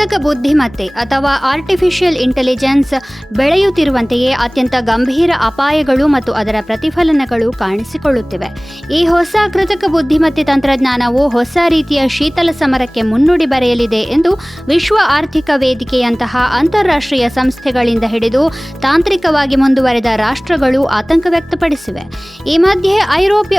ಕೃತಕ ಬುದ್ಧಿಮತ್ತೆ ಅಥವಾ ಆರ್ಟಿಫಿಷಿಯಲ್ ಇಂಟೆಲಿಜೆನ್ಸ್ ಬೆಳೆಯುತ್ತಿರುವಂತೆಯೇ ಅತ್ಯಂತ ಗಂಭೀರ ಅಪಾಯಗಳು ಮತ್ತು ಅದರ ಪ್ರತಿಫಲನಗಳು ಕಾಣಿಸಿಕೊಳ್ಳುತ್ತಿವೆ. ಈ ಹೊಸ ಕೃತಕ ಬುದ್ಧಿಮತ್ತೆ ತಂತ್ರಜ್ಞಾನವು ಹೊಸ ರೀತಿಯ ಶೀತಲ ಸಮರಕ್ಕೆ ಮುನ್ನುಡಿ ಬರೆಯಲಿದೆ ಎಂದು ವಿಶ್ವ ಆರ್ಥಿಕ ವೇದಿಕೆಯಂತಹ ಅಂತಾರಾಷ್ಟ್ರೀಯ ಸಂಸ್ಥೆಗಳಿಂದ ಹಿಡಿದು ತಾಂತ್ರಿಕವಾಗಿ ಮುಂದುವರೆದ ರಾಷ್ಟ್ರಗಳು ಆತಂಕ ವ್ಯಕ್ತಪಡಿಸಿವೆ. ಈ ಮಧ್ಯೆ ಐರೋಪ್ಯ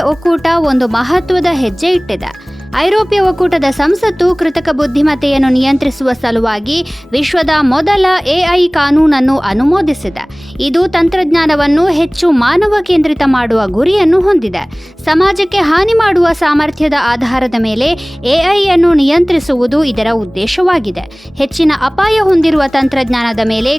ಒಕ್ಕೂಟ ಒಂದು ಮಹತ್ವದ ಹೆಜ್ಜೆ ಇಟ್ಟಿದೆ. ಐರೋಪ್ಯ ಒಕ್ಕೂಟದ ಸಂಸತ್ತು ಕೃತಕ ಬುದ್ಧಿಮತ್ತೆಯನ್ನು ನಿಯಂತ್ರಿಸುವ ಸಲುವಾಗಿ ವಿಶ್ವದ ಮೊದಲ ಎಐ ಕಾನೂನನ್ನು ಅನುಮೋದಿಸಿದೆ. ಇದು ತಂತ್ರಜ್ಞಾನವನ್ನು ಹೆಚ್ಚು ಮಾನವ ಕೇಂದ್ರಿತ ಮಾಡುವ ಗುರಿಯನ್ನು ಹೊಂದಿದೆ. ಸಮಾಜಕ್ಕೆ ಹಾನಿ ಮಾಡುವ ಸಾಮರ್ಥ್ಯದ ಆಧಾರದ ಮೇಲೆ ಎಐಯನ್ನು ನಿಯಂತ್ರಿಸುವುದು ಇದರ ಉದ್ದೇಶವಾಗಿದೆ. ಹೆಚ್ಚಿನ ಅಪಾಯ ಹೊಂದಿರುವ ತಂತ್ರಜ್ಞಾನದ ಮೇಲೆ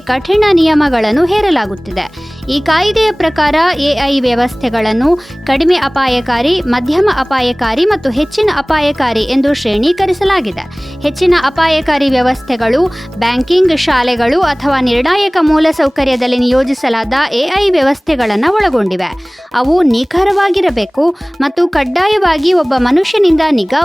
ಕಠಿಣ ನಿಯಮಗಳನ್ನು ಹೇರಲಾಗುತ್ತಿದೆ. ಈ ಕಾಯ್ದೆಯ ಪ್ರಕಾರ ಎಐ ವ್ಯವಸ್ಥೆಗಳನ್ನು ಕಡಿಮೆ ಅಪಾಯಕಾರಿ, ಮಧ್ಯಮ ಅಪಾಯಕಾರಿ ಮತ್ತು ಹೆಚ್ಚಿನ ಅಪಾಯಕಾರಿ ಎಂದು ಶ್ರೇಣೀಕರಿಸಲಾಗಿದೆ. ಹೆಚ್ಚಿನ ಅಪಾಯಕಾರಿ ವ್ಯವಸ್ಥೆಗಳು ಬ್ಯಾಂಕಿಂಗ್ ಶಾಲೆಗಳು ಅಥವಾ ನಿರ್ಣಾಯಕ ಮೂಲಸೌಕರ್ಯದಲ್ಲಿ ನಿಯೋಜಿಸಲಾದ ಎಐ ವ್ಯವಸ್ಥೆಗಳನ್ನು ಒಳಗೊಂಡಿವೆ. ಅವು ನಿಖರವಾಗಿರಬೇಕು ಮತ್ತು ಕಡ್ಡಾಯವಾಗಿ ಒಬ್ಬ ಮನುಷ್ಯನಿಂದ ನಿಗಾ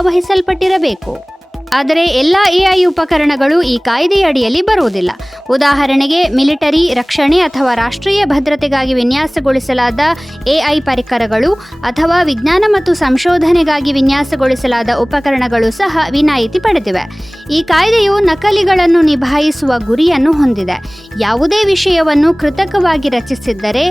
ವಹಿಸಲ್ಪಟ್ಟಿರಬೇಕು. ಆದರೆ ಎಲ್ಲ ಎಐ ಉಪಕರಣಗಳು ಈ ಕಾಯ್ದೆಯಡಿಯಲ್ಲಿ ಬರುವುದಿಲ್ಲ. ಉದಾಹರಣೆಗೆ, ಮಿಲಿಟರಿ, ರಕ್ಷಣೆ ಅಥವಾ ರಾಷ್ಟ್ರೀಯ ಭದ್ರತೆಗಾಗಿ ವಿನ್ಯಾಸಗೊಳಿಸಲಾದ ಎಐ ಪರಿಕರಗಳು ಅಥವಾ ವಿಜ್ಞಾನ ಮತ್ತು ಸಂಶೋಧನೆಗಾಗಿ ವಿನ್ಯಾಸಗೊಳಿಸಲಾದ ಉಪಕರಣಗಳು ಸಹ ವಿನಾಯಿತಿ ಪಡೆದಿವೆ. ಈ ಕಾಯ್ದೆಯು ನಕಲಿಗಳನ್ನು ನಿಭಾಯಿಸುವ ಗುರಿಯನ್ನು ಹೊಂದಿದೆ. ಯಾವುದೇ ವಿಷಯವನ್ನು ಕೃತಕವಾಗಿ ರಚಿಸಿದ್ದರೆ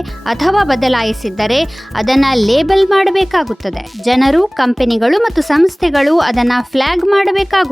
ಅಥವಾ ಬದಲಾಯಿಸಿದ್ದರೆ ಅದನ್ನು ಲೇಬಲ್ ಮಾಡಬೇಕಾಗುತ್ತದೆ. ಜನರು, ಕಂಪನಿಗಳು ಮತ್ತು ಸಂಸ್ಥೆಗಳು ಅದನ್ನು ಫ್ಲ್ಯಾಗ್ ಮಾಡಬೇಕಾಗುತ್ತದೆ.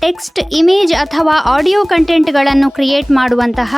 ಟೆಕ್ಸ್ಟ್, ಇಮೇಜ್ ಅಥವಾ ಆಡಿಯೋ ಕಂಟೆಂಟ್ಗಳನ್ನು ಕ್ರಿಯೇಟ್ ಮಾಡುವಂತಹ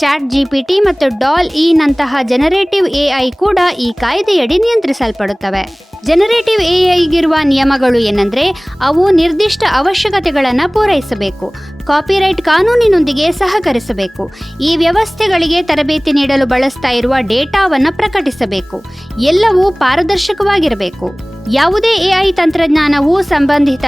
ಚಾಟ್ ಜಿಪಿಟಿ ಮತ್ತು ಡಾಲ್ ಇ ನಂತಹ ಜನರೇಟಿವ್ ಎಐ ಕೂಡ ಈ ಕಾಯ್ದೆಯಡಿ ನಿಯಂತ್ರಿಸಲ್ಪಡುತ್ತವೆ. ಜನರೇಟಿವ್ ಎಐಗಿರುವ ನಿಯಮಗಳು ಏನಂದ್ರೆ, ಅವು ನಿರ್ದಿಷ್ಟ ಅವಶ್ಯಕತೆಗಳನ್ನು ಪೂರೈಸಬೇಕು, ಕಾಪಿರೈಟ್ ಕಾನೂನಿನೊಂದಿಗೆ ಸಹಕರಿಸಬೇಕು, ಈ ವ್ಯವಸ್ಥೆಗಳಿಗೆ ತರಬೇತಿ ನೀಡಲು ಬಳಸ್ತಾ ಇರುವ ಡೇಟಾವನ್ನು ಪ್ರಕಟಿಸಬೇಕು, ಎಲ್ಲವೂ ಪಾರದರ್ಶಕವಾಗಿರಬೇಕು. ಯಾವುದೇ ಎಐ ತಂತ್ರಜ್ಞಾನವು ಸಂಬಂಧಿತ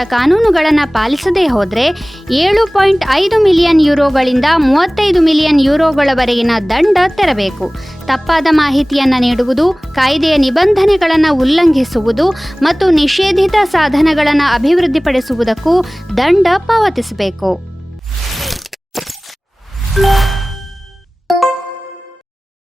ಕಾನೂನುಗಳನ್ನು ಪಾಲಿಸದೇ ಹೋದರೆ ಏಳು ಪಾಯಿಂಟ್ ಐದು ಮಿಲಿಯನ್ ಯುರೋಗಳಿಂದ ಮೂವತ್ತೈದು ಮಿಲಿಯನ್ ಯುರೋಗಳವರೆಗಿನ ದಂಡ ತೆರಬೇಕು. ತಪ್ಪಾದ ಮಾಹಿತಿಯನ್ನು ನೀಡುವುದು, ಕಾಯ್ದೆಯ ನಿಬಂಧನೆಗಳನ್ನು ಉಲ್ಲಂಘಿಸುವುದು ಮತ್ತು ನಿಷೇಧಿತ ಸಾಧನಗಳನ್ನು ಅಭಿವೃದ್ಧಿಪಡಿಸುವುದಕ್ಕೂ ದಂಡ ಪಾವತಿಸಬೇಕು.